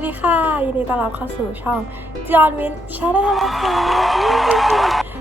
วัสดีค่ะ ยินดีต้อนรับเข้าสู่ช่องจอห์นวินชาแนลนะคะ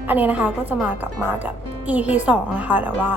อันนี้นะคะก็จะมากับมากับ EP 2 นะคะ แต่ว่า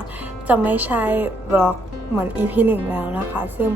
จะไม่ใช่บล็อกเหมือน EP 1 แล้วนะคะ ซึ่ง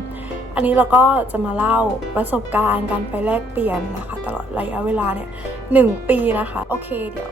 อันนี้เราก็จะมาเล่าประสบการณ์การไปแลกเปลี่ยนนะคะ ตลอดระยะเวลาเนี่ยหนึ่งปีนะคะ โอเคเดี๋ยว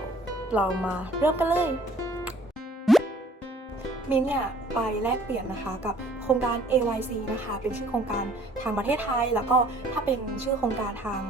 เรามาเริ่มกันเลย มินเนี่ยไปแลกเปลี่ยนนะคะกับโครงการ AYC นะคะ เป็นชื่อโครงการทางประเทศไทย แล้วก็ถ้าเป็นชื่อโครงการทาง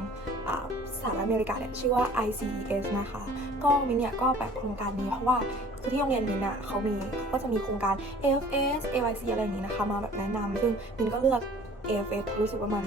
สหรัฐอเมริกาเนี่ยชื่อว่า ICES นะคะ ก็มินเนี่ยก็แบบโครงการนี้เพราะว่าคือที่โรงเรียนมินอะเขามีเขาก็จะมีโครงการ AFS AYC อะไรอย่างนี้นะคะ มาแบบแนะนำซึ่งมินก็เลือก AFS รู้สึกว่ามัน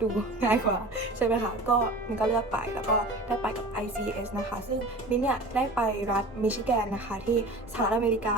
ดูง่ายกว่าใช่ไหมคะก็มินก็เลือกไปแล้วก็ได้ไปกับ ICS นะคะ ซึ่งมินเนี่ยได้ไปรัฐมิชิแกนนะคะ ที่สหรัฐอเมริกา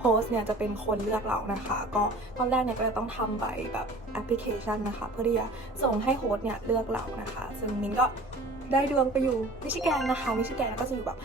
โฮสเนี่ยจะเป็นคนเลือกเรานะคะ ก็ตอนแรกเนี่ยก็จะต้องทำใบแบบแอปพลิเคชันนะคะ เพื่อที่จะส่งให้โฮสเนี่ยเลือกเรานะคะ ซึ่งมินก็ได้ดวงไปอยู่มิชิแกนนะคะมิชิแกนก็จะอยู่แบบ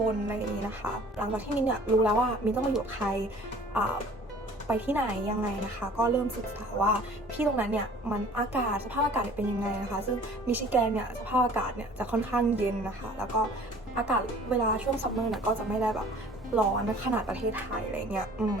บนๆอะไรอย่างนี้นะคะ หลังจากที่มินเนี่ยรู้แล้วว่ามินต้องมาอยู่กับใคร ไปที่ไหนยังไงนะคะ ก็เริ่มศึกษาว่าที่ตรงนั้นเนี่ยมันอากาศสภาพอากาศเป็นยังไงนะคะ ซึ่งมิชิแกนเนี่ยสภาพอากาศเนี่ยจะค่อนข้างเย็นนะคะ แล้วก็อากาศเวลาช่วงซัมเมอร์เนี่ยก็จะไม่ได้แบบร้อนขนาดประเทศไทยอะไรเงี้ยอืม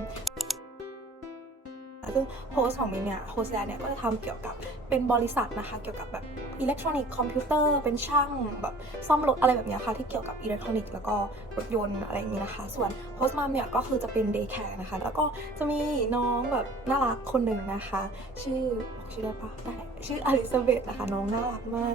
ซึ่งโฮสของมินเนี่ยโฮสแลนเนี่ยก็จะทำเกี่ยวกับ เป็นบริษัทนะคะ เกี่ยวกับแบบอิเล็กทรอนิกส์คอมพิวเตอร์เป็นช่างแบบซ่อมรถอะไรแบบนี้ค่ะ ที่เกี่ยวกับอิเล็กทรอนิกส์แล้วก็รถยนต์อะไรอย่างนี้นะคะ ส่วนโฮสมาเนี่ยก็คือจะเป็นเดย์แคร์นะคะ แล้วก็จะมีน้องแบบน่ารักคนหนึ่งนะคะ ชื่อบอกชื่อได้ปะได้ชื่ออลิซาเบธนะคะน้องน่ารักมาก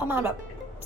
ประมาณแบบ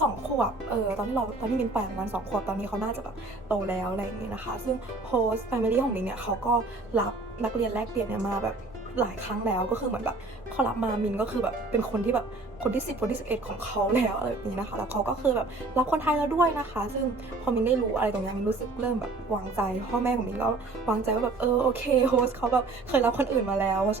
สองขวบ เออ ตอนที่เรา ตอนที่มินไปประมาณสองขวบ ตอนนี้เขาน่าจะแบบโตแล้วอะไรอย่างนี้นะคะ ซึ่งโฮสต์แฟมิลี่ของมินเนี่ยเขาก็รับนักเรียนแลกเปลี่ยนเนี่ยมาแบบ หลายครั้งแล้วก็คือเหมือนแบบเขารับมามินก็คือแบบเป็นคนที่แบบคนที่ 10 คนที่ 11 ของเขาแล้วอะไรแบบนี้นะคะ แล้วเขาก็คือแบบรับคนไทยแล้วด้วยนะคะ ซึ่งพอมินได้รู้อะไรตรงนี้มินรู้สึกเริ่มแบบวางใจ พ่อแม่ของมินก็วางใจว่าแบบเออโอเคโฮสเขาแบบเคยรับคนอื่นมาแล้วเพราะฉ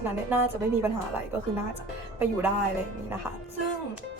ะนั้นน่าจะไม่มีปัญหาอะไรก็คือน่าจะไปอยู่ได้อะไรอย่างนี้นะคะ ซึ่ง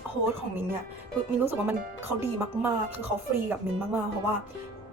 โฮสของมินเนี่ยคือมินรู้สึกว่ามันเขาดีมากๆ คือเขาฟรีกับมินมากๆ เพราะว่า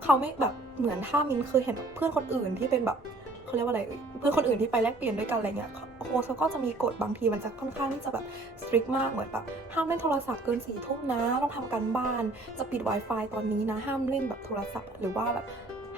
เขาไม่แบบเหมือนถ้ามินเคยเห็นเพื่อนคนอื่นที่เป็นแบบ เขาเรียกว่าอะไรเพื่อนคนอื่นที่ไปแลกเปลี่ยนด้วยกันอะไรเงี้ยโฮสต์เขาก็จะมีกฎบางทีมันจะค่อนข้างที่จะแบบสตริกมากเหมือนแบบห้ามเล่นโทรศัพท์เกินสี่ทุ่มนะต้องทำการบ้าน จะปิด Wi-Fi ตอนนี้นะ ห้ามเล่นแบบโทรศัพท์หรือว่าแบบ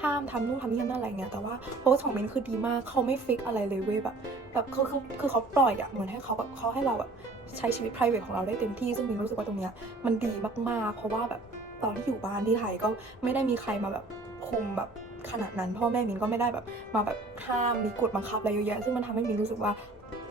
ห้ามทำนู่นทำนี่ทำนั่นอะไรเงี้ย แต่ว่าโฮสของเมนคือดีมาก เขาไม่ฟิกอะไรเลยเว้ยแบบแบบคือคือคือเขาปล่อยอะเหมือนให้เขาแบบเขาให้เราแบบใช้ชีวิต p r i v a t ของเราได้เต็มที่ ซึ่งมินรู้สึกว่าตรงเนี้ยมันดีมากๆ เพราะว่าแบบตอนที่อยู่บ้านที่ไทยก็ไม่ได้มีใครมาแบบคุมแบบ ขนาดนั้น พ่อแม่มินก็ไม่ได้แบบมาแบบห้ามมีกฎบังคับอะไรเยอะแยะ ซึ่งมันทำให้มินรู้สึกว่า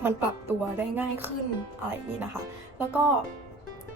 มันปรับตัวได้ง่ายขึ้นอะไรอย่างนี้นะคะ แล้วก็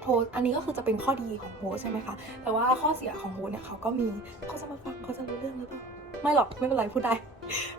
โฮสอันนี้ก็คือจะเป็นข้อดีของโฮสใช่ไหมคะ แต่ว่าข้อเสียของโฮสเนี่ยเขาก็มีเขาจะมาฟังเขาจะรู้เรื่องหรือเปล่า ไม่หรอกไม่เป็นไรพูดได้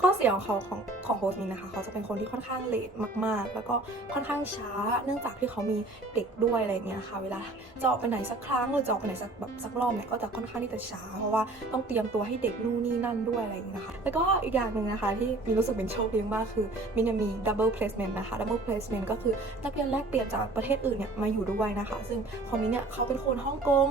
ข้อเสียของเขาของของโฮสต์มินนะคะ เขาจะเป็นคนที่ค่อนข้างเลทมาก ๆ แล้วก็ค่อนข้างช้า เนื่องจากที่เขามีเด็กด้วยอะไรอย่างเงี้ยค่ะ เวลาจะออกไปไหนสักครั้งหรือจะออกไปไหนสักแบบสักรอบเนี่ยก็จะค่อนข้างที่จะช้า เพราะว่าต้องเตรียมตัวให้เด็กนู่นนี่นั่นด้วยอะไรอย่างเงี้ยนะคะแล้วก็อีกอย่างหนึ่งนะคะ ที่มินรู้สึกเป็นโชคดีมากคือมินยังมี double placement นะคะ double placement ก็คือนักเรียนแลกเปลี่ยนจากประเทศอื่นเนี่ยมาอยู่ด้วยนะคะ ซึ่งของมินเนี่ยเขาเป็นคนฮ่องกง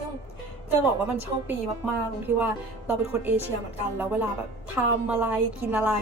ซึ่ง จะบอกว่ามันโชคดีมากๆตรงที่ว่าเราเป็นคนเอเชียเหมือนกัน แล้วเวลาแบบทำอะไรกินอะไร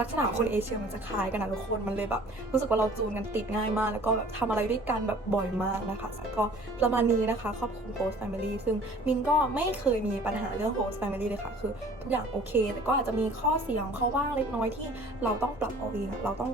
ลักษณะคนเอเชียมันจะคล้ายกันนะทุกคนมันเลยแบบ รู้สึกว่าเราจูนกันติดง่ายมาก แล้วก็แบบทำอะไรด้วยกันแบบบ่อยมากนะคะก็ประมาณนี้นะคะครอบคลุม host family ซึ่งมินก็ไม่เคยมีปัญหาเรื่อง host family เลยค่ะคือทุกอย่างโอเค แต่ก็อาจจะมีข้อเสียของเขาบ้างเล็กน้อยที่เราต้องปรับเอาเองอะเราต้อง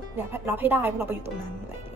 รับให้ได้เพราะเราไปอยู่ตรงนั้นอะไร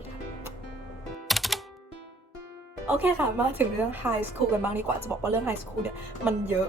อย่างนี้ค่ะโอเคค่ะ มาถึงเรื่องไฮสคูลกันบ้างดีกว่า จะบอกว่าเรื่องไฮสคูลเนี่ย มันเยอะ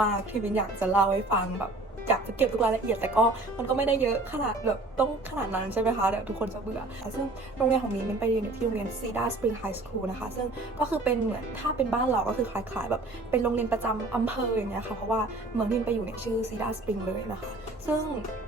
มากๆ ที่วินอยากจะเล่าให้ฟังแบบากจะเก็บทุกรายละเอียด แต่ก็มันก็ไม่ได้เยอะขนาดแบบต้องขนาดนั้นใช่ไหมคะเดี๋ยวทุกคนจะเบื่อ ซึ่งโรงเรียนของมินมินไปเรียนอยู่ที่โรงเรียน Cedar Spring High School นะคะ ซึ่งก็คือเป็นเหมือนถ้าเป็นบ้านเราก็คือคล้ายๆแบบเป็นโรงเรียนประจำอำเภออย่างเงี้ยค่ะเพราะว่าเมืองที่มินไปอยู่เนี่ยชื่อ Cedar Spring เลยนะคะซึ่ง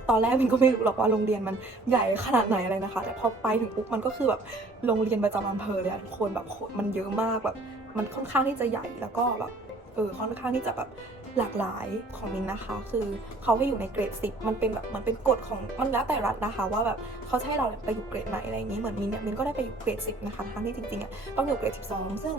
ตอนแรกมินก็ไม่รู้หรอกว่าโรงเรียนมันใหญ่ขนาดไหนอะไรนะคะ แต่พอไปถึงปุ๊บมันก็คือแบบโรงเรียนประจำอำเภอเลยอะทุกคนแบบมันเยอะมากแบบมันค่อนข้างที่จะใหญ่แล้วก็แบบเออค่อนข้างที่จะแบบ หลากหลายของมินนะคะ คือเขาให้อยู่ในเกรด10มันเป็นแบบมันเป็นกฎของมันแล้วแต่รัฐนะคะ ว่าแบบเขาให้เราไปอยู่เกรดไหนอะไรอย่างนี้เหมือนมินเนี่ยมินก็ได้ไปอยู่เกรด10นะคะทั้งที่จริงๆอะต้องอยู่เกรด12ซึ่ง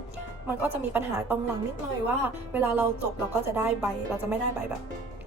มันก็จะมีปัญหาตรงหลังนิดหน่อยว่า เวลาเราจบเราก็จะได้ใบ เราจะไม่ได้ใบแบบ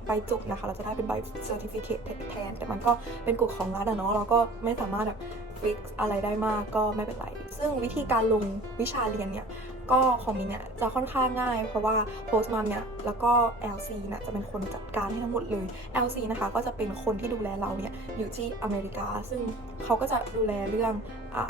ใบจบนะคะ เราจะได้เป็นใบ certificate แทน แต่มันก็เป็นกฎของรัฐอะเนาะเราก็ไม่สามารถแบบฟิกอะไรได้มากก็ไม่เป็นไร ซึ่งวิธีการลงวิชาเรียนเนี่ย ก็ของมินเนี่ยจะค่อนข้างง่าย เพราะว่าโพสต์มาเนี่ยแล้วก็ LC เนี่ยจะเป็นคนจัดการให้ทั้งหมดเลย LC นะคะก็จะเป็นคนที่ดูแลเราเนี่ยอยู่ที่อเมริกา ซึ่งเขาก็จะดูแลเรื่องอา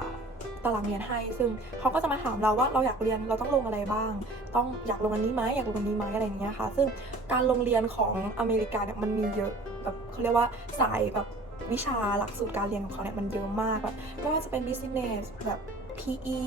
ตารางเรียนให้ ซึ่งเขาก็จะมาถามเราว่าเราอยากเรียนเราต้องลงอะไรบ้าง ต้องอยากลงอันนี้ไหมอยากลงอันนี้ไหมอะไรอย่างเงี้ยค่ะ ซึ่งการลงเรียนของอเมริกาเนี่ยมันมีเยอะแบบเขาเรียกว่าสายแบบวิชาหลักสูตรการเรียนของเขาเนี่ยมันเยอะมากแบบไม่ว่าจะเป็น business แบบ PE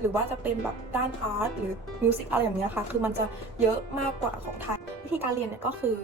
หรือว่าจะเป็นแบบด้านอาร์ตหรือมิวสิกอะไรแบบเนี้ยค่ะ คือมันจะเยอะมากกว่าของไทย วิธีการเรียนเนี่ยก็คือ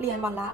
เรียนวันละ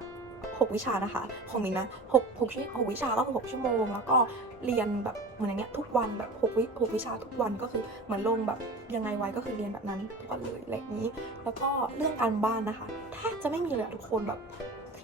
6 วิชานะคะ ของมินนะ6 6ชั่ว6วิชาก็คือ6ชั่วโมง แล้วก็เรียนแบบเหมือนอย่างเงี้ยทุกวันแบบ6วิ6วิชาทุกวันก็คือเหมือนลงแบบยังไงไว้ก็คือเรียนแบบนั้นทุกวันเลยอะไรอย่างนี้ แล้วก็เรื่องการบ้านนะคะแทบจะไม่มีเลยทุกคนแบบ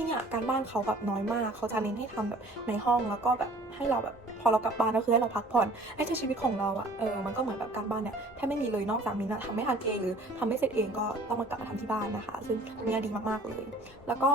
ที่เนี่ยการบ้านเขาแบบน้อยมาก เขาจะเน้นให้ทำแบบในห้องแล้วก็แบบให้เราแบบพอเรากลับบ้านก็คือให้เราพักผ่อนให้ใช้ชีวิตของเราอะเออมันก็เหมือนแบบการบ้านเนี่ยแทบไม่มีเลยนอกจากมินอะทำไม่ทันเองหรือทำไม่เสร็จเองก็ต้องมากลับมาทำที่บ้านนะคะ ซึ่งตรงเนี้ยดีมากๆเลย แล้วก็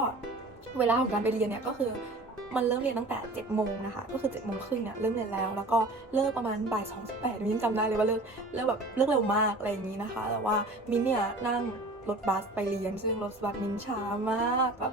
เวลาของการไปเรียนเนี่ยก็คือมันเริ่มเรียนตั้งแต่7จ็ดโมงนะคะ ก็คือ7จ็ดโมงครึ่งเนี่ยเริ่มเรียนแล้ว แล้วก็เลิกประมาณบ่ายสองสิบแปดมินจำได้เลยว่าเลิกเลิกแบบเลิกเร็วมากอะไรอย่างนี้นะคะ แต่ว่ามินเนี่ยนั่งรถบัสไปเรียน ซึ่งรถบัสมินช้ามากแบบ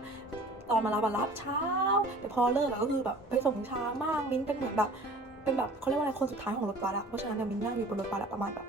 อนมารับอะรับเช้า แต่พอเลิกอะก็คือแบบไปส่งช้ามากมินเป็นเหมือนแบบเป็นแบบเขาเรียกว่าอะไรคนสุดท้ายของรถบัสอะเพราะฉะนั้นเนี่ยมินนั่งอยู่บนรถบัสอะประมาณแบบ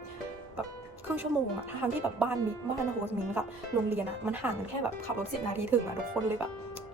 แบบครึ่งชั่วโมงอะทั้งที่แบบบ้านมินบ้านโฮสมินกับโรงเรียนอะมันห่างกันแค่แบบขับรถสิบนาทีถึงอะทุกคนเลยแบบ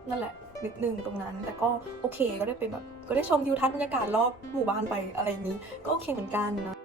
นั่นแหละนิดนึงตรงนั้น แต่ก็โอเคก็ได้เป็นแบบก็ได้ชมทิวทัศน์บรรยากาศรอบหมู่บ้านไปอะไรนี้ ก็โอเคเหมือนกันนะ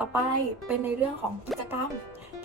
ต่อไปเป็นในเรื่องของกิจกรรม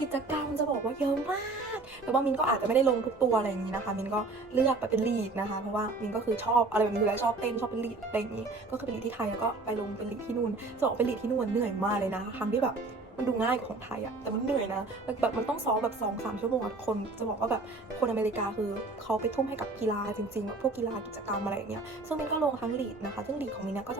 กิจกรรมจะบอกว่าเยอะมากแต่ว่ามินก็อาจจะไม่ได้ลงทุกตัวอะไรอย่างนี้นะคะ มินก็เลือกไปเป็นลีดนะคะ เพราะว่ามินก็คือชอบอะไรแบบนี้อยู่แล้วชอบเต้นชอบเป็นลีดอะไรอย่างนี้ ก็คือเป็นลีดที่ไทยแล้วก็ไปลงเป็นลีดที่นู่นจะบอกเป็นลีดที่นู่นเหนื่อยมากเลยนะครั้งที่แบบมันดูง่ายของไทยอะแต่มันเหนื่อยนะแบบมันต้องซ้อมแบบสองสามชั่วโมงคน จะบอกว่าแบบคนอเมริกาคือเขาไปทุ่มให้กับกีฬาจริงๆแบบพวกกีฬากิจกรรมอะไรอย่างเงี้ย ซึ่งมินก็ลงทั้งลีดนะคะ ซึ่งลีดของมินเนี่ยก็จ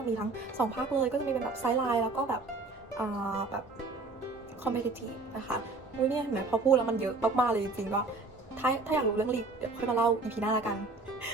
ะมีทั้งสองภาคเลย ก็จะมีเป็นแบบไซด์ไลน์แล้วก็แบบอ่าแบบ คอมเพลติฟนะคะอุ้ยเนี่ยเห็นไหมพอพูดแล้วมันเยอะมากๆเลยจริงๆก็ถ้าถ้าอยากรู้เรื่องลีดเดี๋ยวค่อยมาเล่าอีพีหน้าละกัน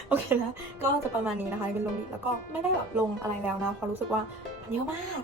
โอเคนะก็จะประมาณนี้นะคะเป็นลงลีดแล้วก็ไม่ได้แบบลงอะไรแล้วนะเพราะรู้สึกว่ามันเยอะมาก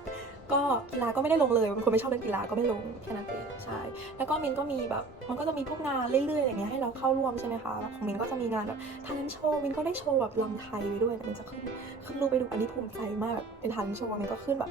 ก็กีฬาก็ไม่ได้ลงเลยเป็นคนไม่ชอบเล่นกีฬาก็ไม่ลงแค่นั้นเองใช่แล้วก็มินก็มีแบบมันก็จะมีพวกงานเรื่อยๆอย่างเงี้ยให้เราเข้าร่วมใช่ไหมคะของมินก็จะมีงานแบบทันโชว์มินก็ได้โชว์แบบลำไทยไปด้วยมินจะขึ้นขึ้นรูปไปดูอันนี้ภูมิใจมากแบบเป็นทันโชว์มินก็ขึ้นแบบ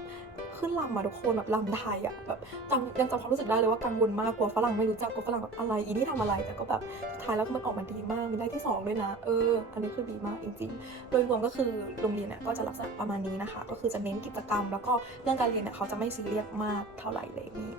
ขึ้นลำมาทุกคนแบบลำไทยอะแบบจำยังจำความรู้สึกได้เลยว่ากังวลมากกลัวฝรั่งไม่รู้จักกลัวฝรั่งแบบอะไรอีนี่ทำอะไรแต่ก็แบบสุดท้ายแล้วมันออกมาดีมากมีได้ที่สองด้วยนะเอออันนี้คือดีมากจริง ๆ โดยรวมก็คือโรงเรียนเนี่ยก็จะลักษณะประมาณนี้นะคะ ก็คือจะเน้นกิจกรรม แล้วก็เรื่องการเรียนเนี่ยเขาจะไม่ซีเรียสมากเท่าไหร่เลยนี่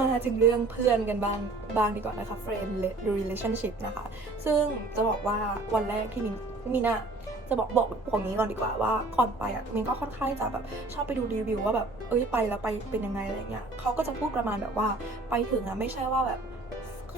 มาถึงเรื่องเพื่อนกันบ้างบ้างดีกว่านะคะ friend relationship นะคะ ซึ่งจะบอกว่าวันแรกที่มินมินอะจะบอกบอกผมนี้ก่อนดีกว่าว่าก่อนไปอะมินก็ค่อนข้างจะแบบชอบไปดูรีวิวว่าแบบเอ้ยไปแล้วไปเป็นยังไงอะไรเงี้ยเขาก็จะพูดประมาณแบบว่าไปถึงอะไม่ใช่ว่าแบบ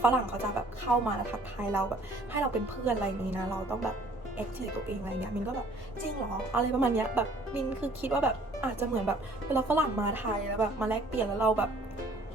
ฝรั่งเขาจะแบบเข้ามาแล้วทักทายเราแบบให้เราเป็นเพื่อนอะไรอย่างนี้นะ เราต้องแบบแอคทีฟตัวเองอะไรเงี้ยมินก็แบบจริงเหรออะไรประมาณเนี้ยแบบมินคือคิดว่าแบบอาจจะเหมือนแบบเวลาฝรั่งมาไทยแล้วแบบมาแลกเปลี่ยนแล้วเราแบบ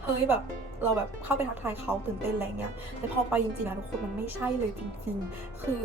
เฮ้ยแบบเราแบบเข้าไปทักทายเขาตื่นเต้นอะไรเงี้ยแต่พอไปจริงๆอะทุกคนมันไม่ใช่เลยจริง ๆ คือ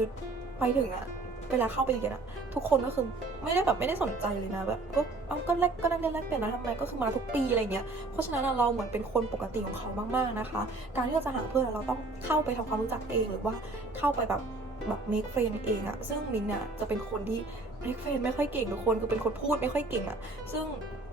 ไปถึงอะเวลาเข้าไปเรียนอะทุกคนก็คือไม่ได้แบบไม่ได้สนใจเลยนะแบบก็เอาก็แลกก็นั่งเรียนแลกเปลี่ยนนะทำไมก็คือมาทุกปีอะไรเงี้ยเพราะฉะนั้นเราเหมือนเป็นคนปกติของเขามากๆนะคะ การที่เราจะหาเพื่อนเราต้องเข้าไปทำความรู้จักเองหรือว่าเข้าไปแบบแบบ make friend เองอะซึ่งมินเนี่ยจะเป็นคนที่ make friend ไม่ค่อยเก่งทุกคนคือเป็นคนพูดไม่ค่อยเก่งอะซึ่ง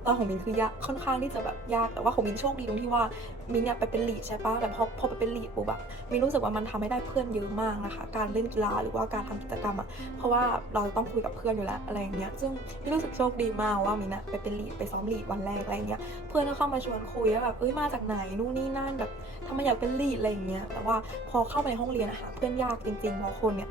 ตอนของมินคือยากค่อนข้างที่จะแบบยากแต่ว่าของมินโชคดีตรงที่ว่ามินเนี่ยไปเป็นลีดใช่ปะแต่พอพอไปเป็นลีดปุ๊บอะมินรู้สึกว่ามันทำให้ได้เพื่อนเยอะมากนะคะ การเล่นกีฬาหรือว่าการทำกิจกรรมอะเพราะว่าเราต้องคุยกับเพื่อนอยู่แล้วอะไรอย่างเงี้ยซึ่งมินรู้สึกโชคดีมากว่ามินอะไปเป็นลีดไปซ้อมลีดวันแรกอะไรอย่างเงี้ยเพื่อนก็เข้ามาชวนคุยว่าแบบเอ้ยมาจากไหนนู่นนี่นั่นแบบทำไมอยากเป็นลีดอะไรอย่างเงี้ยแต่ว่าพอเข้าไปในห้องเรียนอะหาเพื่อนยากจริงๆเพราะคนเนี่ย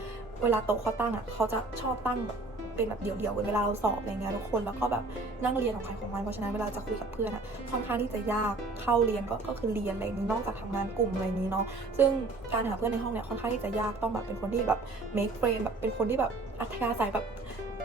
เวลาโต๊ะเขาตั้งอะเขาจะชอบตั้งแบบ เป็นแบบเดี่ยวๆเวลาเราสอบอะไรเงี้ยทุกคนแล้วก็แบบนั่งเรียนของใครของมันเพราะฉะนั้นเวลาจะคุยกับเพื่อนอะค่อนข้างที่จะยากเข้าเรียนก็ก็คือเรียนอะไรนี้นอกจากทำงานกลุ่มอะไรนี้เนาะซึ่งการหาเพื่อนในห้องเนี่ยค่อนข้างที่จะยากต้องแบบเป็นคนที่แบบ make friend แบบเป็นคนที่แบบอัธยาศัยแบบ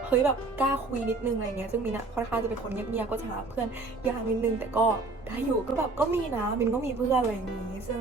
เฮ้ยแบบกล้าคุยนิดนึงอะไรเงี้ยซึ่งมินอะค่อนข้างจะเป็นคนเงียบๆก็จะหาเพื่อนยากนิดนึงแต่ก็ได้อยู่ก็แบบก็มีนะมินก็มีเพื่อนอะไรอย่างงี้ ซึ่ง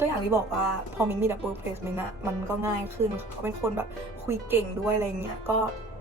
ก็อย่างที่บอกว่าพอมินมีดับเบิลเพลสมินอะมันก็ง่ายขึ้นเขาเป็นคนแบบคุยเก่งด้วยอะไรเงี้ยก็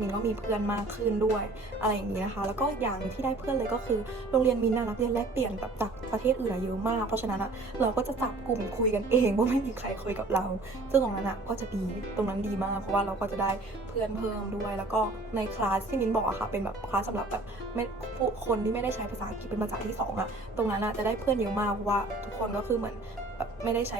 มินก็มีเพื่อนมากขึ้นด้วยอะไรอย่างนี้นะคะ แล้วก็อย่างที่ได้เพื่อนเลยก็คือโรงเรียนมินนะนักเรียนแลกเปลี่ยนแบบจากประเทศอื่นเยอะมาก เพราะฉะนั้นอะเราก็จะจับกลุ่มคุยกันเองว่าไม่มีใครคุยกับเรา ซึ่งตรงนั้นอะก็จะดีตรงนั้นดีมาก เพราะว่าเราก็จะได้เพื่อนเพิ่มด้วย แล้วก็ในคลาสที่มินบอกอะค่ะเป็นแบบคลาสสำหรับแบบไม่ผู้คนที่ไม่ได้ใช้ภาษาอังกฤษเป็นภาษาที่สองอะตรงนั้นอะจะได้เพื่อนเยอะมากเพราะว่าทุกคนก็คือเหมือนแบบไม่ได้ใช้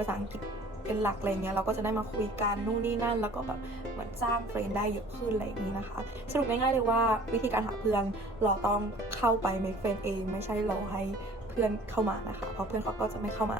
ภาษาอังกฤษ เป็นหลักอะไรเงี้ยเราก็จะได้มาคุยกันนู่นนี่นั่น แล้วก็แบบเหมือนสร้างเฟรนได้เยอะขึ้นอะไรอย่างนี้นะคะ สรุปง่ายๆเลยว่าวิธีการหาเพื่อนเราต้องเข้าไป make friend เอง ไม่ใช่รอให้เพื่อนเข้ามานะคะ เพราะเพื่อนเขาก็จะไม่เข้ามา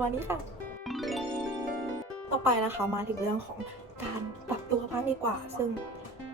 วันนี้ค่ะ ต่อไปนะคะมาถึงเรื่องของการปรับตัวบ้างดีกว่า ซึ่ง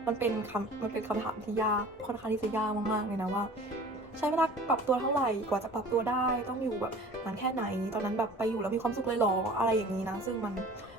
มันเป็นคำมันเป็นคำถามที่ยากค่อนข้างที่จะยากมากๆเลยนะว่า ใช้เวลาปรับตัวเท่าไหร่กว่าจะปรับตัวได้ ต้องอยู่แบบนานแค่ไหน ตอนนั้นแบบไปอยู่แล้วมีความสุขเลยหรออะไรอย่างนี้นะ ซึ่งมัน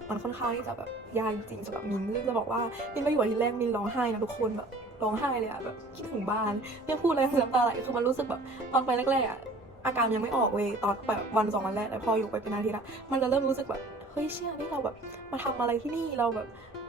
มันค่อนข้างที่จะแบบยากจริงๆสำหรับมินจะบอกว่ามินไปอยู่อาที่แรกมินร้องไห้นะทุกคนแบบร้องไห้เลยอะแบบคิดถึงบ้านเนี่ยพูดอะไรน้ำตาไหลคือมันรู้สึกแบบตอนไปแรกๆอะอาการยังไม่ออกเว้ยตอนแบบวันสองวันแรกแต่พออยู่ไปเป็นอาทิตย์อะมันจะเริ่มรู้สึกแบบเฮ้ยเชื่อนี่เราแบบมาทำอะไรที่นี่เราแบบ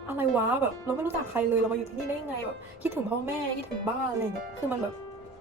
อะไรวะแบบเราไม่รู้จักใครเลยเรามาอยู่ที่นี่ได้ยังไงแบบคิดถึงพ่อแม่คิดถึงบ้านอะไรเงี้ยคือมันแบบ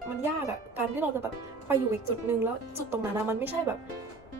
มันยากอะการที่เราจะแบบไปอยู่อีกจุดหนึ่งแล้วจุดตรงนั้นนะมันไม่ใช่แบบ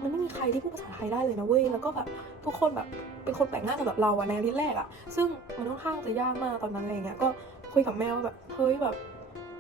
มันไม่มีใครที่พูดภาษาไทยได้เลยนะเว้ยแล้วก็แบบทุกคนแบบเป็นคนแปลกหน้ากับแบบเราอะในอาทิตย์แรกอะซึ่งมันค่อนข้างจะยากมากตอนนั้นอะไรเงี้ยก็คุยกับแม่ว่าแบบเฮ้ยแบบ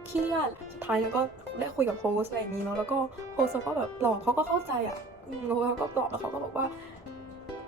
เครียดสุดท้ายแล้วก็ได้คุยกับโฮสอะไรอย่างงี้เนาะแล้วก็โฮสต์เขาก็แบบหลอกเขาก็เข้าใจอะแล้วเขาก็ตอบแล้วเขาก็บอกว่า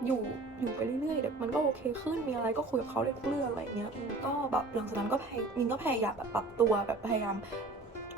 อยู่อยู่ไปเรื่อยๆเดี๋ยวมันก็โอเคขึ้นมีอะไรก็คุยกับเขาเรื่องอะไรเงี้ยก็แบบหลังจากนั้นก็พยมินก็พยายามแบบปรับตัวแบบพยายาม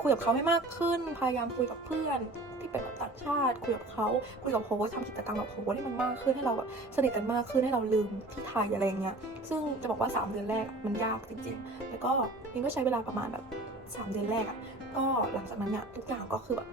คุยกับเขาให้มากขึ้น พยายามคุยกับเพื่อนที่เป็นแบบต่างชาติ คุยกับเขาคุยกับโฮสทำกิจกรรมกับโฮสให้มันมากขึ้นให้เราแบบสนิทกันมากขึ้นให้เราลืมที่ไทยอะไรเงี้ย ซึ่งจะบอกว่า 3 เดือนแรกมันยากจริงๆ แล้วก็มินก็ใช้เวลาประมาณแบบ 3 เดือนแรกอะก็หลังจากนั้นเนี่ยทุกอย่างก็คือแบบ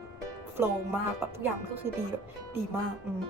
โฟล์มากแบบทุกอย่างก็คือดีแบบดีมากอืม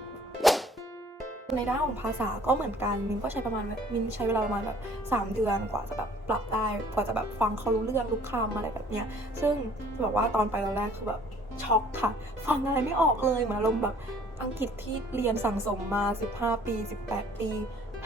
ในด้านของภาษาก็เหมือนกันมินก็ใช้ประมาณมินใช้เวลาประมาณแบบ3 เดือนกว่าจะแบบปรับได้กว่าจะแบบฟังเขารู้เรื่องทุกคำอะไรแบบเนี้ยซึ่งจะบอกว่าตอนไปตอนแรกคือแบบช็อกค่ะ ฟังอะไรไม่ออกเลยเหมือนอารมแบบอังกฤษที่เรียนสั่งสมมา 15 ปี 18 ปี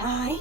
หาย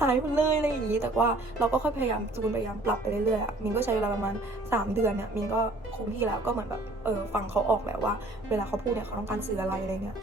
หายหมดเลยอะไรอย่างนี้ แต่ว่าเราก็ค่อยพยายามจูนพยายามปรับไปเรื่อยๆอะมินก็ใช้เวลาประมาณ 3 เดือนเนี่ยมินก็คงที่แล้วก็เหมือนแบบเออฟังเขาออกแล้วว่า เวลาเขาพูดเนี่ยเขาต้องการสื่ออะไรอะไรเงี้ย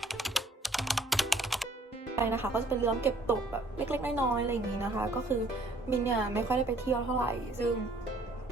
ไปนะคะ ก็จะเป็นเรื่องเก็บตกแบบเล็ก ๆ น้อยๆอะไรอย่างนี้นะคะ ก็คือมินเนี่ยไม่ค่อยได้ไปเที่ยวเท่าไหร่ ซึ่ง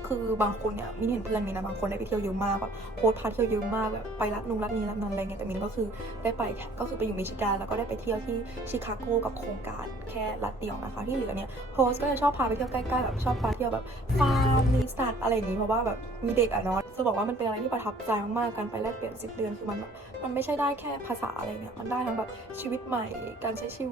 คือบางคนเนี่ยมินเห็นเพื่อนมินนะบางคนได้ไปเที่ยวเยอะมากแบบโพสพาเที่ยวเยอะมากแบบไปรัฐนุงรัฐนี้รัฐนั้นอะไรเงี้ยแต่มินก็คือได้ไปแค่ก็คือไปอยู่มิชิแกนแล้วก็ได้ไปเที่ยวที่ชิคาโกกับโครงการแค่รัฐเดียวนะคะ ที่เหลือเนี่ยโฮสก็จะชอบพาไปเที่ยวใกล้ๆแบบชอบพาเที่ยวแบบฟาร์มมีสัตว์อะไรอย่างนี้เพราะว่าแบบมีเด็กอะเนาะ จะบอกว่ามันเป็นอะไรที่ประทับใจมากๆการไปแลกเปลี่ยนสิบเดือนคือมันแบบมันไม่ใช่ได้แค่ภาษาอะไรเนี่ยมันได้ทั้งแบบชีวิตใหม่ การใช้ชี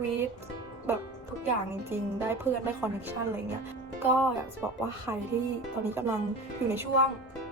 วิตแบบทุกอย่างจริงๆ ได้เพื่อนได้คอนเนคชันอะไรเงี้ยก็อยากจะบอกว่าใครที่ตอนนี้กำลังอยู่ในช่วง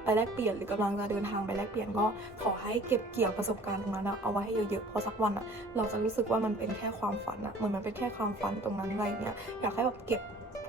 ไปแลกเปลี่ยนหรือกำลังจะเดินทางไปแลกเปลี่ยนก็ขอให้เก็บเกี่ยวประสบการณ์ตรงนั้นเอาไว้ให้เยอะๆเพอสักวันอะเราจะรู้สึกว่ามันเป็นแค่ความฝันอะเหมือนมันเป็นแค่ความฝันตรงนั้นอะไรเงี้ยอยากให้แบบเก็บ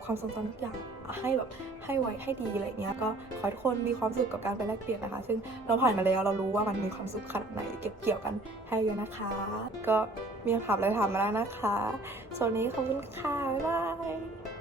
ความทรงจำทุกอย่างให้แบบให้ไว้ให้ดีอะไรเงี้ยก็ขอให้ทุกคนมีความสุขกับการไปแลกเปลี่ยนนะคะ ซึ่งเราผ่านมาแล้วเรารู้ว่ามันมีความสุขขนาดไหนเก็บเกี่ยวกันให้เยอะนะคะ ก็มีคำถามอะไรถามมาแล้วนะคะส่วนนี้ขอบคุณค่ะบ๊ายบาย